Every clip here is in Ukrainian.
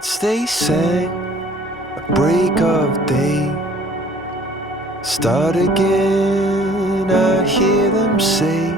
words they sang at break of day. Start again, I hear them say,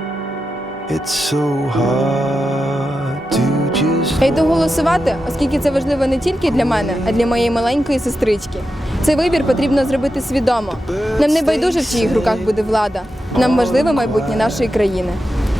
it's so hard to just. Я йду голосувати, оскільки це важливо не тільки для мене, а для моєї маленької сестрички. Цей вибір потрібно зробити свідомо. Нам не байдуже, в чиїх руках буде влада. Нам важливе майбутнє нашої країни.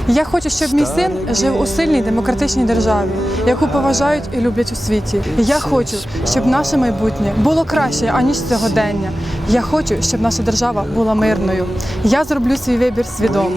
Я хочу, щоб мій син жив у сильній демократичній державі, яку поважають і люблять у світі. Я хочу, щоб наше майбутнє було краще аніж сьогодення. Я хочу, щоб наша держава була мирною. Я зроблю свій вибір свідомо.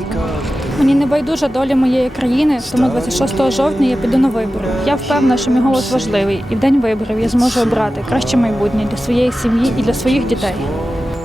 Мені не байдужа доля моєї країни, тому 26 жовтня я піду на вибори. Я впевнена, що мій голос важливий, і в день виборів я зможу обрати краще майбутнє для своєї сім'ї і для своїх дітей.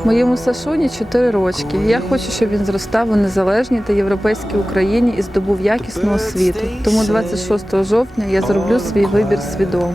Моєму Сашуні 4 рочки. Я хочу, щоб він зростав у незалежній та європейській Україні і здобув якісну освіту. Тому 26 жовтня я зроблю свій вибір свідомо.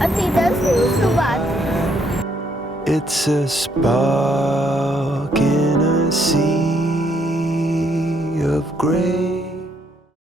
А ти йдеш голосувати? It's a spark in a sea of gray.